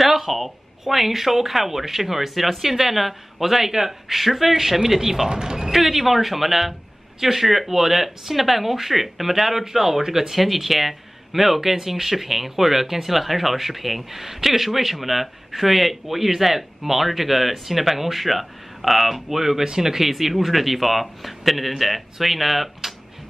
大家好，欢迎收看我的视频耳机。然后现在呢，我在一个十分神秘的地方。这个地方是什么呢？就是我的新的办公室。那么大家都知道，我这个前几天没有更新视频，或者更新了很少的视频。这个是为什么呢？是因为我一直在忙着这个新的办公室啊，啊，我有个新的可以自己录制的地方，等等等等。所以呢，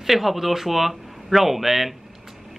废话不多说，让我们。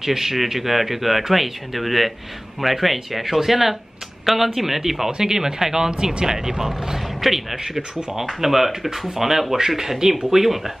这是这个这个转一圈，对不对？我们来转一圈。首先呢，刚刚进门的地方，我先给你们看刚刚进进来的地方。这里呢是个厨房，那么这个厨房呢，我是肯定不会用的，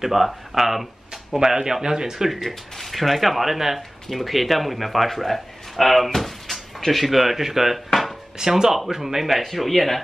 对吧？啊，我买了两两卷厕纸，是用来干嘛的呢？你们可以弹幕里面发出来。嗯，这是个这是个香皂，为什么没买洗手液呢？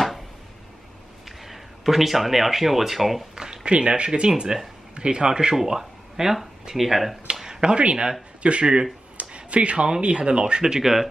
不是你想的那样，是因为我穷。这里呢是个镜子，你可以看到这是我，哎呀，挺厉害的。然后这里呢。就是非常厉害的老师的这个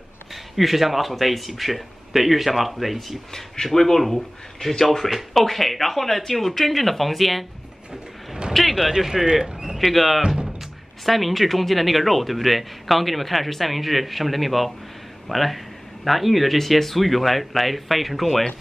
浴室加马桶在一起，不是？对，浴室加马桶在一起。这是微波炉，这是胶水。OK，然后呢，进入真正的房间。这个就是这个三明治中间的那个肉，对不对？刚刚给你们看的是三明治上面的面包。完了，拿英语的这些俗语来来翻译成中文，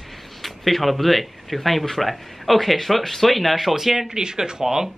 非常的不对，这个翻译不出来。OK，所所以呢，首先这里是个床，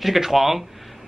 这是个床。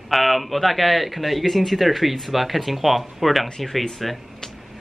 啊，我大概可能一个星期在这睡一次吧，看情况，或者两个星期睡一次。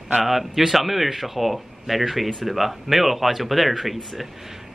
啊，有小妹妹的时候来这睡一次，对吧？没有的话就不在这睡一次。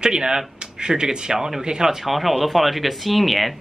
这里呢是这个墙，你们可以看到墙上我都放了这个吸音棉。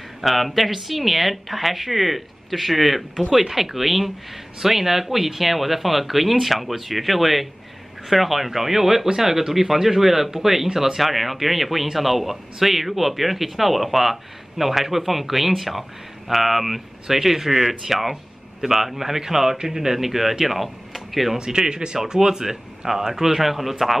呃，但是吸音棉它还是就是不会太隔音，所以呢过几天我再放个隔音墙过去，这会非常好，你知道吗？因为我我想有个独立房，就是为了不会影响到其他人，然后别人也不会影响到我。所以如果别人可以听到我的话，那我还是会放隔音墙。嗯，所以这就是墙，对吧？你们还没看到真正的那个电脑这些东西。这里是个小桌子啊，桌子上有很多杂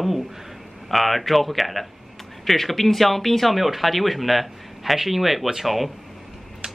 物啊，之后会改的。这里是个冰箱，冰箱没有插电，为什么呢？还是因为我穷。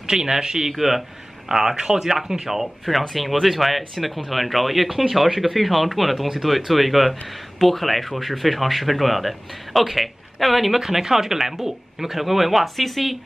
这里呢是一个啊超级大空调，非常新，我最喜欢新的空调，你知道吗？因为空调是个非常重要的东西，作为作为一个播客来说是非常十分重要的。OK，那么你们可能看到这个蓝布，你们可能会问，哇，CC。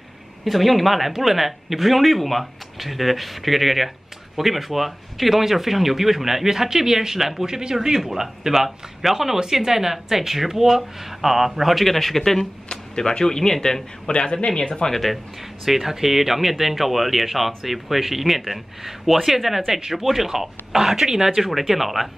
你怎么用你妈蓝布了呢？你不是用绿布吗？对对对，这个这个这个，我跟你们说，这个东西就是非常牛逼。为什么呢？因为它这边是蓝布，这边就是绿布了，对吧？然后呢，我现在呢在直播啊，然后这个呢是个灯，对吧？只有一面灯，我等下在那面再放一个灯，所以它可以两面灯照我脸上，所以不会是一面灯。我现在呢在直播正好啊，这里呢就是我的电脑了。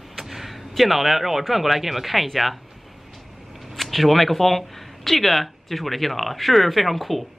电脑呢让我转过来给你们看一下，这是我麦克风，这个就是我的电脑了，是不是非常酷？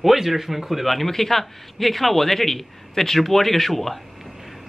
我也觉得十分酷，对吧？你们可以看，你可以看到我在这里在直播，这个是我，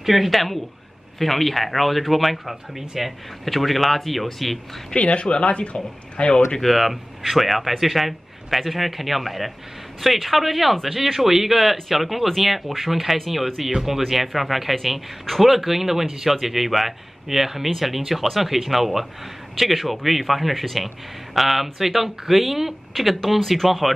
这边是弹幕，非常厉害。然后我在直播 Minecraft，很明显在直播这个垃圾游戏。这里呢是我的垃圾桶，还有这个水啊，百岁山，百岁山是肯定要买的。所以差不多这样子，这就是我一个小的工作间，我十分开心，有了自己一个工作间，非常非常开心。除了隔音的问题需要解决以外，也很明显邻居好像可以听到我，这个是我不愿意发生的事情。啊，所以当隔音这个东西装好了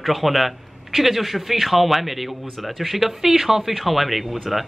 之后呢？这个就是非常完美的一个屋子了，就是一个非常非常完美的一个屋子了，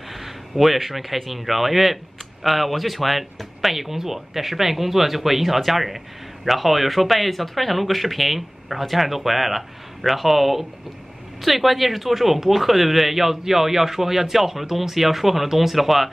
我也十分开心，你知道吗？因为，呃，我就喜欢半夜工作，但是半夜工作呢就会影响到家人，然后有时候半夜想突然想录个视频，然后家人都回来了，然后最关键是做这种播客，对不对？要要要说要叫很多东西，要说很多东西的话，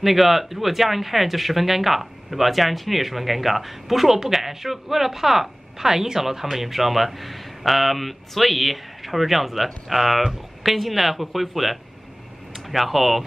那个如果家人看着就十分尴尬，对吧？家人听着也十分尴尬，不是我不敢，是为了怕怕影响到他们，你们知道吗？嗯，所以。差不多这样子的，呃，更新呢会恢复的。然后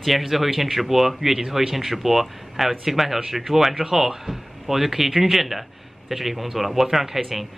今天是最后一天直播，月底最后一天直播，还有七个半小时。直播完之后，我就可以真正的在这里工作了，我非常开心。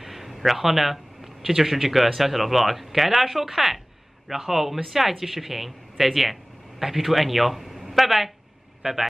然后呢，这就是这个小小的 vlog，感谢大家收看。然后我们下一期视频再见，白皮猪爱你哦，拜拜，拜拜。